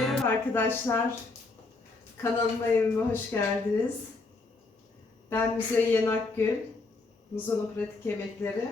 Merhaba arkadaşlar. Kanalıma evime hoş geldiniz. Ben Müzeyyen Akgül. Muzon'un pratik yemekleri.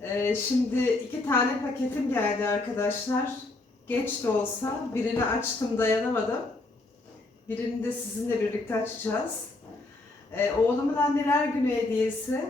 Ee, şimdi iki tane paketim geldi arkadaşlar. Geç de olsa birini açtım dayanamadım. Birini de sizinle birlikte açacağız. Ee, oğlumun anneler günü hediyesi.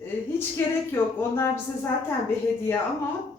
Ee, hiç gerek yok. Onlar bize zaten bir hediye ama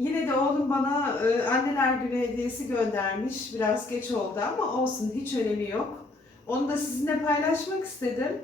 Yine de oğlum bana e, anneler günü hediyesi göndermiş. Biraz geç oldu ama olsun hiç önemi yok. Onu da sizinle paylaşmak istedim.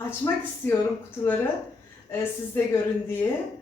Açmak istiyorum kutuları e, siz de görün diye.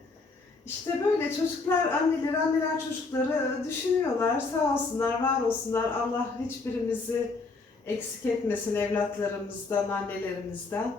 İşte böyle çocuklar anneleri, anneler çocukları düşünüyorlar. Sağ olsunlar, var olsunlar. Allah hiçbirimizi eksik etmesin evlatlarımızdan, annelerimizden.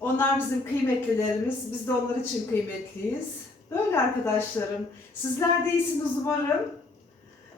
Onlar bizim kıymetlilerimiz. Biz de onlar için kıymetliyiz. Böyle arkadaşlarım. Sizler de umarım.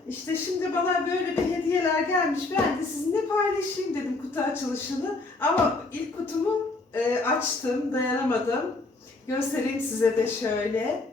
İşte şimdi bana böyle bir hediyeler gelmiş. Ben de sizinle paylaşayım dedim kutu açılışını. Ama ilk kutumu e, açtım, dayanamadım. Göstereyim size de şöyle.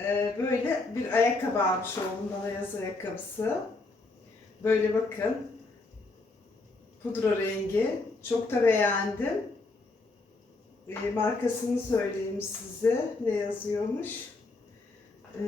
E, böyle bir ayakkabı almış oğlum bana yaz ayakkabısı. Böyle bakın. Pudra rengi. Çok da beğendim. E, markasını söyleyeyim size. Ne yazıyormuş? E,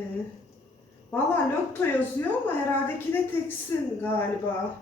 Valla Lotto yazıyor ama herhalde Kinetex'in galiba.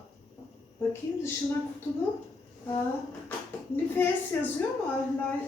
Bakayım dışına kutunun. Ha. Nifes yazıyor mu? Allah.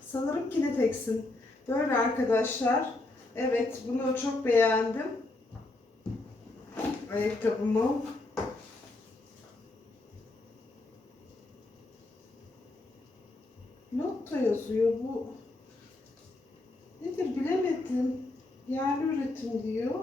Sanırım Kinetex'in. Böyle arkadaşlar. Evet bunu çok beğendim. Ayakkabımı. Lotto yazıyor bu. Nedir bilemedim. Yerli üretim diyor.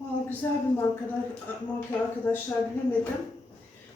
Aa, güzel bir markalar, marka arkadaşlar bilemedim.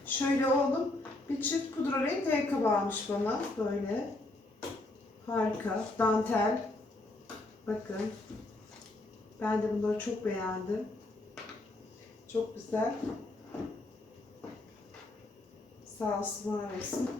Şöyle oğlum bir çift pudra renk ayakkabı almış bana böyle. Harika. Dantel. Bakın. Ben de bunları çok beğendim. Çok güzel. Sağ olsun, var olsun.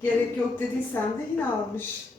Gerek yok dediysem de yine almış.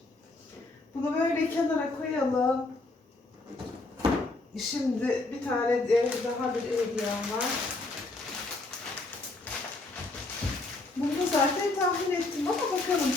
Bunu böyle kenara koyalım. Şimdi bir tane de daha bir hediyem var. Bunu zaten tahmin ettim ama bakalım.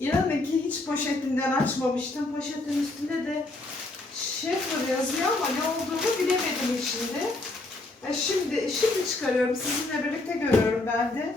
İnanın ki hiç poşetinden açmamıştım. Poşetin üstünde de Schaefer yazıyor ama ne olduğunu bilemedim içinde. E şimdi, şimdi çıkarıyorum. Sizinle birlikte görüyorum ben de.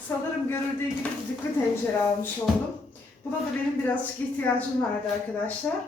Sanırım görüldüğü gibi düdüklü tencere almış oldum. Buna da benim birazcık ihtiyacım vardı arkadaşlar.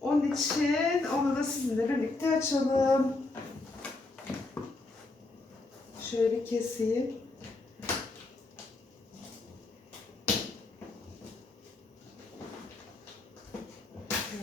Onun için onu da sizinle birlikte açalım. Şöyle bir keseyim.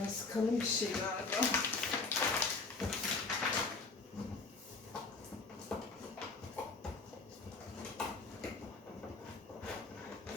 Biraz kalın bir şey galiba.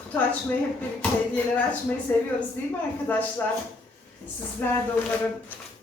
Kutu açmayı hep birlikte hediyeler açmayı seviyoruz değil mi arkadaşlar? Sizler de umarım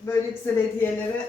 böyle güzel hediyeleri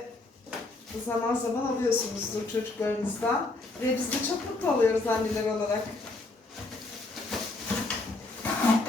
zaman zaman alıyorsunuzdur çocuklarınızdan. Ve biz de çok mutlu oluyoruz anneler olarak.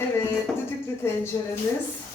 Evet, düdüklü tenceremiz.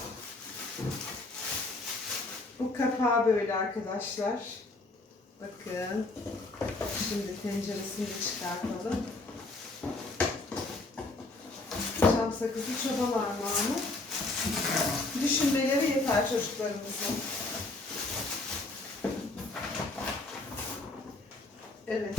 Bu kapağı böyle arkadaşlar. Bakın. Şimdi tenceresini de çıkartalım. Çam sakızı çoban armağanı. Düşünmeleri yeter çocuklarımızın. Evet.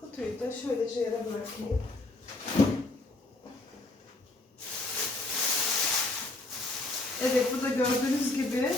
Kutuyu da şöylece yere bırakayım. Evet bu da gördüğünüz gibi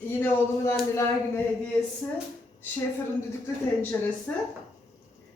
yine oğlumun anneler günü hediyesi. Şefer'in düdüklü tenceresi.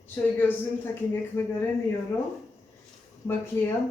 Şöyle gözlüğümü takayım yakını göremiyorum. Bakayım.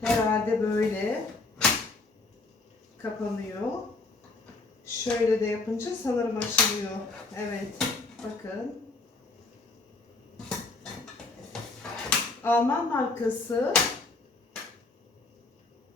Herhalde böyle kapanıyor. Şöyle de yapınca sanırım açılıyor. Evet. Bakın. Alman markası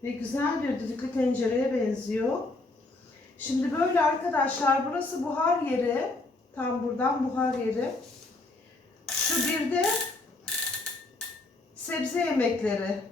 ve güzel bir düdüklü tencereye benziyor. Şimdi böyle arkadaşlar burası buhar yeri. Tam buradan buhar yeri. Şu bir de sebze yemekleri.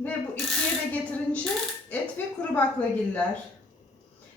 Ve bu ikiye de getirince et ve kuru baklagiller.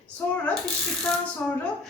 Sonra piştikten sonra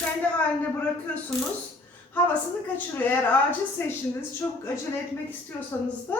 kendi haline bırakıyorsunuz. Havasını kaçırıyor. Eğer acil seçtiniz, çok acele etmek istiyorsanız da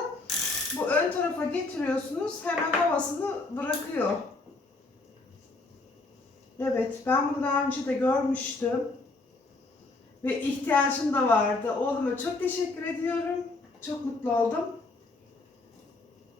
bu ön tarafa getiriyorsunuz. Hemen havasını bırakıyor. Evet, ben bunu daha önce de görmüştüm. Ve ihtiyacım da vardı. Oğluma çok teşekkür ediyorum. Çok mutlu oldum.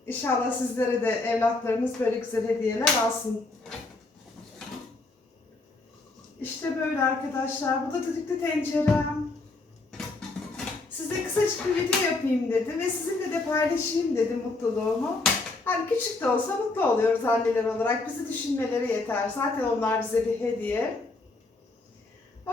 İnşallah sizlere de evlatlarınız böyle güzel hediyeler alsın. İşte böyle arkadaşlar. Bu da düdüklü tencerem. Size kısacık bir video yapayım dedim ve sizinle de paylaşayım dedim mutluluğumu. Hani küçük de olsa mutlu oluyoruz anneler olarak. Bizi düşünmeleri yeter. Zaten onlar bize bir hediye.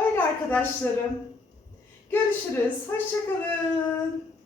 Öyle arkadaşlarım. Görüşürüz. Hoşçakalın.